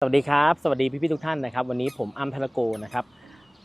สวัสดีครับสวัสดีพี่พี่ทุกท่านนะครับ วันนี้ผมอัมธนโกนะครับ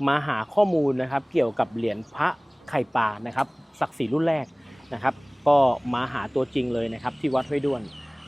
มาหาข้อมูลนะครับ เกี่ยวกับเหรียญพระไข่ปลานะครับศักดิ์ศรีรุ่นแรกนะครับ ก็มาหาตัวจริงเลยนะครับ ที่วัดห้วยด้วน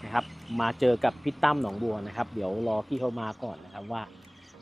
นะครับ มาเจอกับพี่ตั้มหนองบัวนะครับ เดี๋ยวรอพี่เขามาก่อนนะครับว่า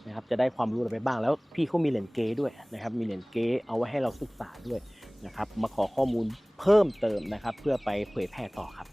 นะครับจะได้ความรู้อะไรไปบ้าง แล้วพี่เขามีเหรียญเก๊ด้วยนะครับ มีเหรียญเก๊เอาไว้ให้เราศึกษาด้วยนะครับ มาขอข้อมูลเพิ่มเติมนะครับ เพื่อไปเผยแพร่ต่อครับ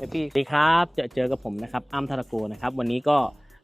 สวัสดีครับเจอเจอกับผมนะครับอ้ำธนโกนะครับ วันนี้ก็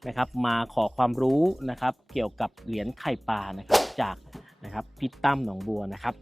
นะครับมาขอความรู้นะครับ เกี่ยวกับเหรียญไข่ปลานะครับ จากนะครับพี่ตั้มหนองบัวนะครับ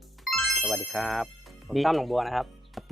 สวัสดีครับผมนี่ ตั้มหนองบัวนะครับ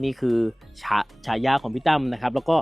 นี่คือฉาฉายาของพี่ตั้มนะครับ แล้วก็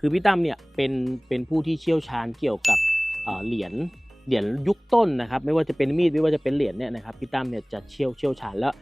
คือพี่ตั้มเนี่ยเป็นเป็นผู้ที่เชี่ยวชาญเกี่ยวกับเอ่อเหรียญเหรียญยุคต้นนะครับ ไม่ว่าจะเป็นมีดไม่ว่าจะเป็นเหรียญเนี่ยนะครับพี่ตั้มเนี่ยจะเชี่ยวเชี่ยวชาญแล้ว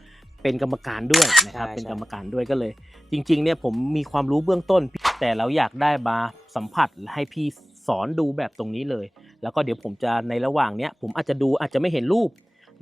เป็นกรรมการด้วยนะครับ ใช่เป็นใช่ กรรมการด้วยก็เลย จริงๆเนี่ยผมมีความรู้เบื้องต้น แต่เราอยากได้มาสัมผัสให้พี่สอนดูแบบตรงนี้เลย แล้วก็เดี๋ยวผมจะในระหว่างเนี้ยผมอาจจะดูอาจจะไม่เห็นรูป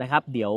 นะครับ เดี๋ยว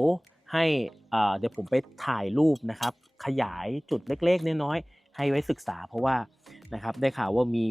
ให้อ่าเดี๋ยวผมไปถ่ายรูปนะครับ ขยายจุดเล็กๆน้อยๆให้ไว้ศึกษา เพราะว่านะครับได้ข่าวว่ามี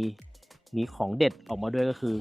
มีของเด็ดออกมาด้วยก็คือ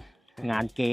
งานเก๊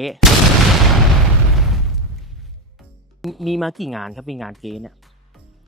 มีมีมากี่งานครับมีงานเก๊เนี่ย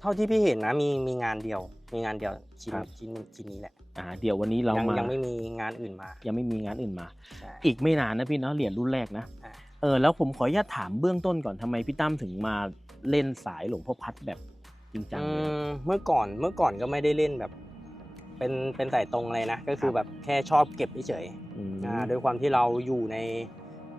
เท่าที่พี่เห็นนะมีมีงานเดียว มีงานเดียวชิ้นครับชิ้นชิ้นนี้แหละ อ่าเดี๋ยววันนี้เรายังมา ยังไม่มีงานอื่นมา ยังไม่มีงานอื่นมา ใช่ อีกไม่นานนะพี่เนาะเหรียญรุ่นแรกนะอ่า เออแล้วผมขออนุญาตถามเบื้องต้นก่อนทำไมพี่ตั้มถึงมาเล่นสายหลวงพ่อพัดแบบจริงจังอืเลยมเมื่อก่อนเมื่อก่อนก็ไม่ได้เล่นแบบ เป็นเป็นสายตรงเลยนะ ก็คือแบบแค่ชอบเก็บเฉยอืมๆอ่าด้วยความที่เราอยู่ใน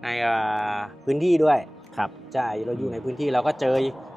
ในอ่าพื้นที่ด้วยครับ ใช่เราอยู่ในพื้นที่เราก็เจอ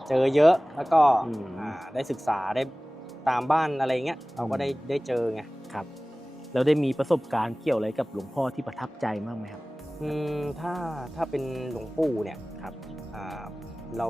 เจอเยอะแล้วก็อืม อ่าได้ศึกษาได้ตามบ้านอะไรเงี้ยเราก็อืมได้ได้เจอไง ครับแล้วได้มีประสบการณ์เกี่ยวอะไรกับหลวงพ่อที่ประทับใจมากไหมครับอืมถ้าถ้าเป็นหลวงปู่เนี่ยครับอ่าเรา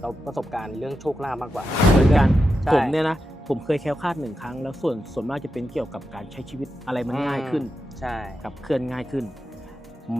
เราประสบการณ์เรื่องโชคลาภมากกว่าเหมือนกันใช่ผมเนี่ยนะผมเคยแคล้วคลาดหนึ่งครั้ง แล้วส่วนส่วนมากจะเป็นเกี่ยวกับการใช้ชีวิตอะไรมันง่ายขึ้นใช่ครับเคลื่อนง่ายขึ้น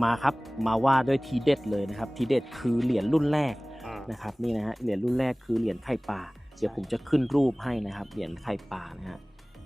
มาครับมาว่าด้วยทีเด็ดเลยนะครับทีเด็ดคือเหรียญรุ่นแรกอ่านะครับนี่นะฮะเหรียญรุ่นแรกคือเหรียญไข่ปลาเดี๋ยวผมจะขึ้นรูปให้นะครับเหรียญไข่ปลานะฮะ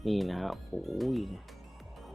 นี่นะฮะโอ้ย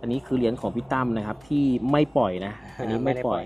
อันนี้คือเหรียญของพี่ตั้มนะครับ ที่ไม่ปล่อยนะ อันนี้ไม่ปล่อย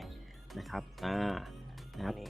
นะครับอ่านะคอัรับนนี้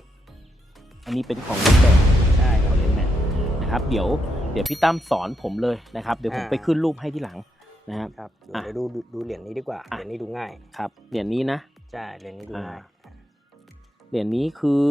อันนี้เป็นของเล่นแบบใช่คขรัอบงเล่นแบบนะครับ เดี๋ยวเดี๋ยวพี่ตั้มสอนผมเลยนะครับ เดี๋ยวผมอ่าไปขึ้นรูปให้ที่หลังนะครับครับอะเดี๋ยวดูดูดูเหรียญนี้ดีกว่าอะเหรียญนี้ดูง่ายครับเหรียญนี้นะใช่เหรียญนี้ดูง่ายอ่าเหรียญนี้คือ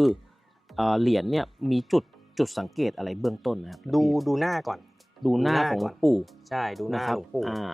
เอ่อเหรียญเนี่ยมีจุดจุดสังเกตอะไรเบื้องต้นนะครับ ดูดูหน้าก่อน ดูหน้าดูหน้าของหลก่วอนงปู่ใช่ดูหน้านะครับหลวงปู่อ่า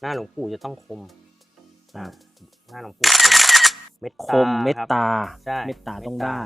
หน้าหลวงปู่จะต้องคมอ่าหน้าหลวงปู่คมเม็ดคตามเม็ดครับตาใช่เม็ดตาต้องเม็ดตาได้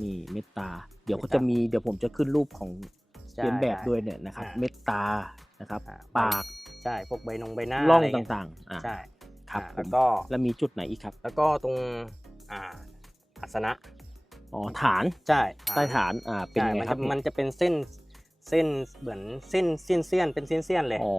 นี่เม็ดตา เดี๋ยวเม็เขาดตาจะมีเดี๋ยวผมจะขึ้นรูปของใช่เรียนแบบได้ด้วยเนี่ยนะครับอ่าเม็ดตานะครับอ่าปากใช่พวกใบนงใบหน้าร่องะไรเยต่างๆอ่าใช่ครับอ่าผแล้วมก็แล้วมีจุดไหนอีกครับ แล้วก็ตรงอ่าอัสนะอ๋อฐานใช่ใต้ฐานอ่าเป็นใช่ยังไงมันครัจะบมันจะเป็นเส้น เส้นเหมือนเส้นเสี้ยนเสี้ยนเป็นเส้นเสี้ยนเลย อ๋อ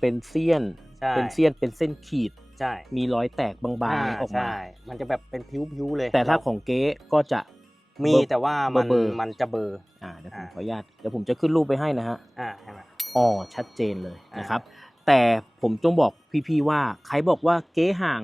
เป็นเสี้ยน ใช่ เป็นเสี้ยน เป็นเส้นขีด ใช่ มีรอยแตกบางๆออกมา ใช่ มันจะแบบเป็นผิวๆเลย แต่ถ้าของเก๊ก็จะมีเบอร์แต่ว่ามันเบอร์มันจะเบลอร์อ่าเดี๋ยวผมอ่าขออนุญาต เดี๋ยวผมจะขึ้นรูปไปให้นะฮะ อ่าใช่ไหมอ๋อ ชัดเจนเลยอ่านนะครับ แต่ผมจงบอกพี่ๆว่า ใครบอกว่าเก๊ห่าง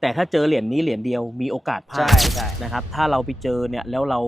แต่ถ้าเจอเหรียญนี้เหรียญเดียวมีโอกาสพลาใช่ดใช่นะครับ ถ้าเราไปเจอเนี่ยแล้วเรา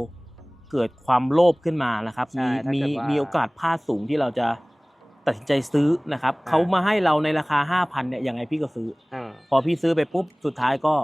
เกิดความโลภขึ้นมานะครับใช่มีถ้ามีเกิดว่ามี มีโอกาสพลาดสูงที่เราจะตัดสินใจซื้อนะครับอ่าเขามาให้เราในราคา 5,000เนี่ยยังไงพี่ก็ซื้อ อ่า พอพี่ซื้อไปปุ๊บสุดท้ายก็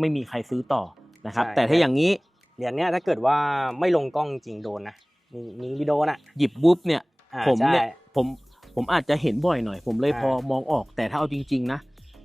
ไม่มีใครซื้อต่อนะครับ ใช่ แต่ถ้าอย่างนี้เหรียญเนี้ยถ้าเกิดว่าไม่ลงกล้องจริงโดนนะมีมีวิดีโอน่ะหยิบปุ๊บเนี่ย อ่าผมเนี่ยใช่ผมผมอาจจะเห็นบ่อยหน่อย ผมเลยอ่า พอมองออกแต่ถ้าเอาจริง ๆ นะ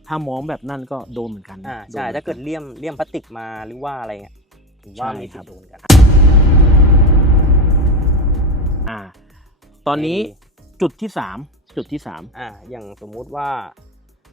ถ้ามองแบบนั่นก็โดนเหมือนกันนะอ่าโนใช่หมือนน ถ้าเกิดเลี่ยมเลี่ยมพลาสติกมาหรือว่าอะไรเงี้ยผมว่าใช่มีคสิรัทบธิ์โดนกัน อ่า ตอนนี้จุดที่สามจุดที่สามอ่า อย่างสมมุติว่า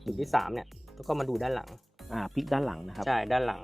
จุดที่สามเนี่ยก็มาดูด้านหลัง อ่าพลิกด้านหลังนะครับใช่ด้านหลัง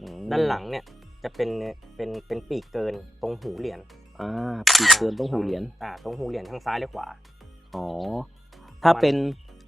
อืมด้านหลังเนี่ยจะเป็นเป็นเป็นปีกเกินตรงหูเหรียญอ่าปีกเกินต้องหูเหรียญอ่าตรงหูเหรียญทั้งซ้ายและขวาอ๋อถ้าเป็น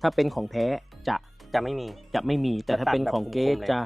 ถ้าเป็นของแท้จะจะไม่มีจะไม่มี แต่ถ้าเป็นของเก๊จะตัดแบบคมๆเลยจะ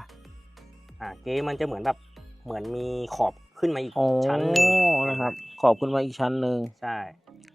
อ่า เก๊มันจะเหมือนแบบเหมือนมีขอบขึ้นมาอีกอ๋อชั้นหนึ่ง นะครับ ขอบคุณมาอีกชั้นหนึ่งใช่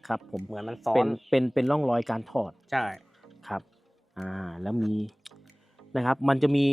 ครับผมเหมือนมันซ้อเป็นนเป็นเป็นร่องรอยการถอดใช่ ครับอ่าแล้วมีนะครับ มันจะมี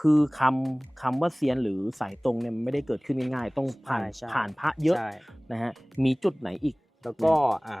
คือคำคำว่าเซียนหรือสายตรงเนี่ยมันไม่ได้เกิดขึ้นง่ายๆต้องผ่านใช่ใช่ ผ่านพระเยอะใช่นะฮะมีจุดไหนอีก แล้วก็อ่า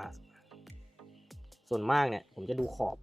ส่วนมากเนี่ย ผมจะดูขอบ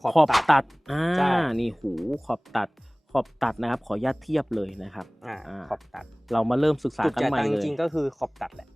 ขอบตัดอ่า ใช่ นี่หู ขอบตัด ขอบตัดนะครับ ขออนุญาตเทียบเลยนะครับ อ่าอ่า ขอบตัด เรามาเริ่มศึกษาจุดกันจ่ายใหม่ตังค์เลยจริงๆก็คือขอบตัดแหละ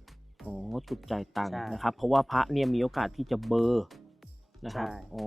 อ๋อจุดจ่ายตังค์ใช่ นะครับ เพราะว่าพระเนี่ยมีโอกาสที่จะเบลอร์นะครับ ใช่ อ๋อ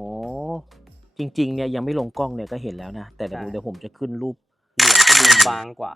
จริงๆเนี่ยยังไม่ลงกล้องเนี่ยก็เห็นแล้วนะ แต่เดี๋ยวใช่ เดี๋ยวผมจะขึ้นรูปเหรียญก็ดูบางกว่า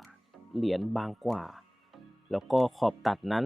เหรียญบางกว่า แล้วก็ขอบตัดนั้น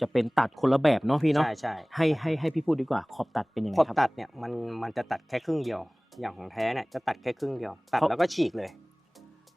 จะเป็นตัดคนละแบบเนาะพี่เนาะ ใช่ใช่ให้ให้ให้พี่พูดดีกว่าขอบตัดเป็นยังไงขอบครับ ตัดเนี่ยมันมันจะตัดแค่ครึ่งเดียว อย่างของแท้เนี่ยจะตัดแค่ครึ่งเดียว ตัดเขา แล้วก็ฉีกเลย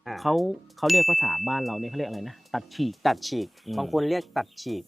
อ่าเขาเขาเรียกภาษาบ้านเราเนี่ยเขาเรียกอะไรนะ ตัดฉีก ตัดฉีก อืม บางคนเรียกตัดฉีก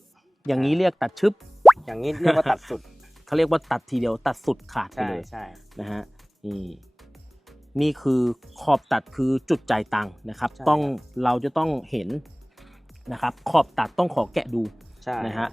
อย่างนี้เรียกตัดชึบอย่างนี้เรียกว่าตัดสุดเขาเรียกว่าตัดทีเดียวตัดสุดขาดไปใช่เลยใช่นะฮะนี่นี่คือขอบตัดคือจุดจ่ายตังค์นะครับ ใช่ ต้องเราจะต้องเห็นนะครับ ขอบตัดต้องขอแกะดูใช่นะฮะ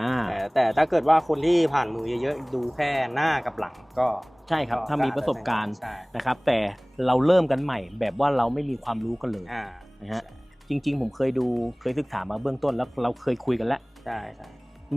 อ่าแต่แต่ถ้าเกิดว่าคนที่ผ่านมือเยอะๆดูแค่หน้ากับหลังก็ใช่ครับ ก็ถ้ามีประสบการณ์ใช่นะครับ แต่เราเริ่มกันใหม่ แบบว่าเราไม่มีความรู้กันเลย อ่านะฮะ จริง ๆ ผมเคยดูเคยศึกษามาเบื้องต้นแล้วเราเคยคุยกันแล้ว ใช่ใช่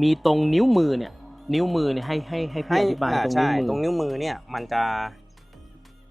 มีตรงนิ้วมือเนี่ย นิ้วมือเนี่ยให้ให้ให้พี่ให้อธิบายอ่าตรงใช่นิ้วมือตรงนิ้วมือเนี่ยมันจะ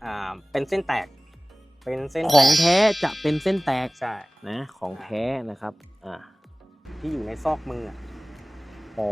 อ่าเป็นเส้นแตก เป็นเส้นของแตกแท้จะเป็นเส้นแตกใช่นะของแท้นะครับอ่าที่อยู่ในซอกมืออะอ๋อ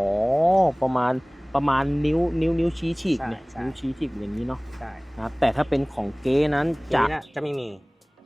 ประมาณประมาณนิ้วนิ้วนิ้วชี้ฉีกใช่เนี่ยใช่นิ้วชี้ฉีกอย่างนี้เนาะใช่นะครับแต่ถ้าเป็นของเก๊นั้นจะจะจะไม่มี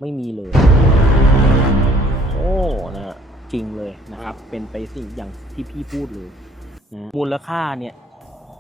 ไม่มีเลย โอ้นะฮะ จริงเลยนะครับ เป็นไปสิ่งอย่างที่พี่พูดเลยนะมูลค่าเนี่ย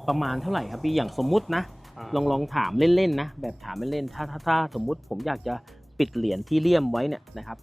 ประมาณเท่าไหร่ครับพี่อย่างสมมุตินะาลองลองถามเล่นๆนะแบบถามเล่นๆถ้าถ้าถ้าสมมุติผมอยากจะปิดเหรียญที่เลี่ยมไว้เนี่ยนะครับ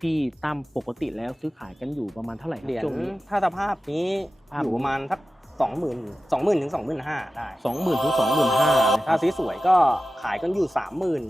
พี่ตั้มปกติแล้วซื้อขายกันอยู่ประมาณเท่าไหร่ครัเหรียญช่วงนี้ ถ้าสภาพนี้ภาพนี้อยู่ประมาณสักสองหมื่นสองหมื่นถึงสองหมื่นห้าได้สองหมื่นถึงสองหมื่นห้านะคถ้ารับสวยๆก็ขายกันอยู่สามหมื่น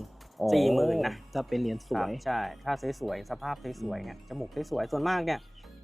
สี่หมื่นนะถ้าเป็นเหรียญสวยใช่ ถ้าสวยๆสภาพสวยๆเนี่ยจมูกสวยๆส่วนมากเนี่ย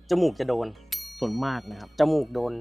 จมูกจะโดนส่วนมากนะครับจมูกโดน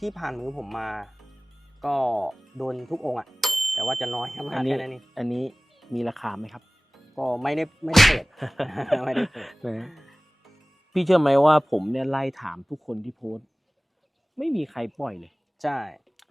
ที่ผ่านมือผมมา ก็โดนทุกองค์อะแต่ว่าจะน้อยมากอันนี้แค่นั้นเองอันนี้มีราคาไหมครับ ก็ไม่ได้ไม่ได้เปิดไม่ได้เปิดนะพี่เชื่อไหมว่าผมเนี่ยไล่ถามทุกคนที่โพสต์ไม่มีใครปล่อยเลย ใช่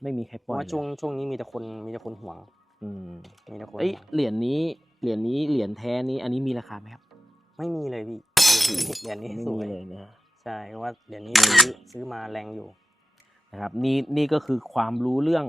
ไม่มีใครเพปล่อยราะว่าช่วงเลยช่วงนี้มีแต่คนมีแต่คนห่วง อืมมีแต่คนเอ้ยห่วงเหรียญนี้ เหรียญนี้เหรียญแท้นี้อันนี้มีราคาไหมครับ ไม่มีเลยพี่เหรียญนี้ไม่สมีวยเลยนะฮะใช่เพราะว่าเหรียญนี้อืมซื้อซื้อมาแรงอยู่ นะครับนี่นี่ก็คือความรู้เรื่อง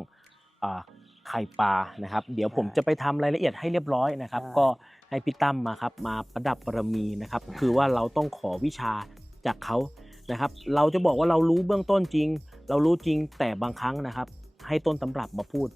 อ่าไข่ปลานะครับ เดี๋ยวผมใช่จะไปทำรายละเอียดให้เรียบร้อยนะครับ ใช่ ก็ให้พี่ตั้มมาครับมาประดับบารมีนะครับ คือว่าเราต้องขอวิชาจากเขานะครับ เราจะบอกว่าเรารู้เบื้องต้นจริง เรารู้จริงแต่บางครั้งนะครับ ให้ต้นตำรับมาพูด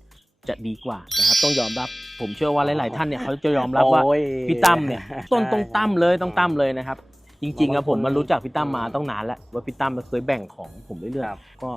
จะดีกว่านะครับต้องยอมรับ ผมเชื่อว่าหลาย ๆ ท่านเนี่ยเขาจะยอมรับว่าโอ้ย พี่ตั้มเนี่ยต้นใช่ต้องตั้มเลยต้องตั้มเลยนะครับ จริงๆอะบางคนผมมารู้จักพี่ตั้มมาอืมต้องนานแล้วว่าพี่ตั้มเคยแบ่งของผมเรื่อยครับ ๆก็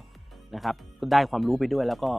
นะครับก็ได้ความรู้ไปด้วยแล้วก็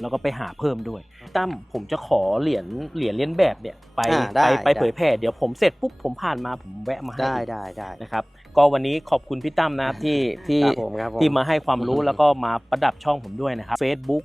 แล้วก็ไปหาเพิ่มด้วยพี่ตั้มผมจะขอเหรียญเหรียญเลียนแบบเนี่ยไปอ่าได้ไปไปได้ เผยแผ่เดี๋ยวผมเสร็จปุ๊บผมผ่านมาผมแวะมาให้ได้อีกได้ได้นะครับ ก็วันนี้ขอบคุณพี่ตั้มนะครับที่ที่ ครับผมครับผม ที่มาให้ความรู้อืมแล้วก็มาประดับช่องผมด้วยนะครับ Facebook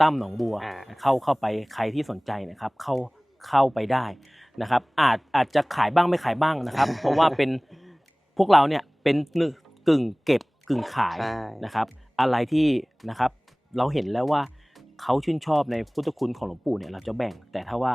ตั้มหนองบัว อ่า เข้าเข้าไปใครที่สนใจนะครับเข้าเข้าไปได้นะครับ อาจอาจจะขายบ้างไม่ขายบ้างนะครับ เพราะว่าเป็นพวกเราเนี่ยเป็นหนึ่งกึ่งเก็บกึ่งขาย ใช่ นะครับอะไรที่นะครับเราเห็นแล้วว่าเขาชื่นชอบในพุทธคุณของหลวงปู่เนี่ยเราจะแบ่ง แต่ถ้าว่า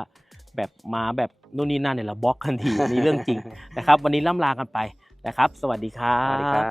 แบบมาแบบนู่นนี่นั่นเนี่ยเราบล็อกทันทีอันนี้เรื่องจริงนะครับ วันนี้ล่ำลากันไปนะครับ สวัสดีครับ สวัสดีครับ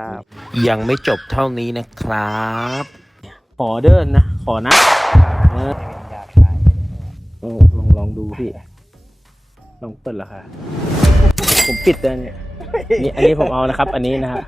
ยังไม่จบเท่านี้นะครับ ขอเดินนะ ขอนะ เออโอ้ลองลองดูพี่ ลองเปิดราคาผมปิดเลยเนี่ยนี่อันนี้ผมเอานะครับ อันนี้นะครับ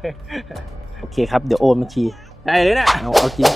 โอเคครับ เดี๋ยวโอนบัญชี ได้เลยนะเอาเอาจริง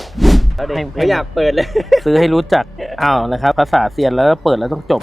เอาเด็กให้ไม่อยากเปิดเลย ซื้อให้รู้จักอ้าวนะครับ ภาษาเซียนแล้วเปิดแล้วต้องจบ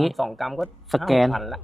นี้สองกรัมก็สแกนพันละ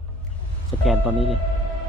สแกนตอนนี้เลย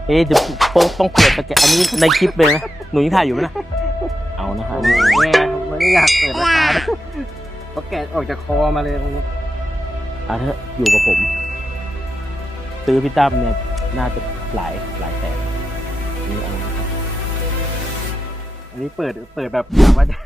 เอ๊ะจะต้องต้องเปิดสแกนอันนี้ในคลิปเลยนะหนูยังถ่ายอยู่ไหมนะเอานะครับแง่ไม่อยากเปิดราคา เลยเพราะแกะออกจากคอมาเลยตรงนี้อะเถอะอยู่กับผม ซื้อพี่ตั้มเนี่ย น่าจะหลายหลายแสนนี่เอานะครับอันนี้เปิดเปิดแบบถามว่าจะ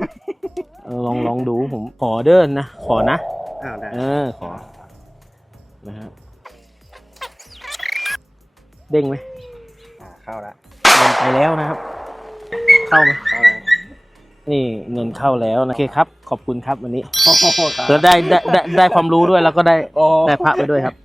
เออลองลองดูผมขอเดินนะ ขอนะ อ้าวได้เออ ขอ นะฮะเด้งไหมอ่าเข้าละเงินไปแล้วนะครับ เข้าไหมเข้าละ นี่เงินเข้าแล้วนะโอเคครับ ขอบคุณครับวันนี้โอ้โหครับแล้วได้ได้ได้ได้ความรู้ด้วยแล้วก็ได้โอ้ ได้พระไปด้วยครับ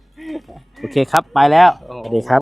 โอเคครับไปแล้วโอ้สวัสดีครับ